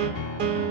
Música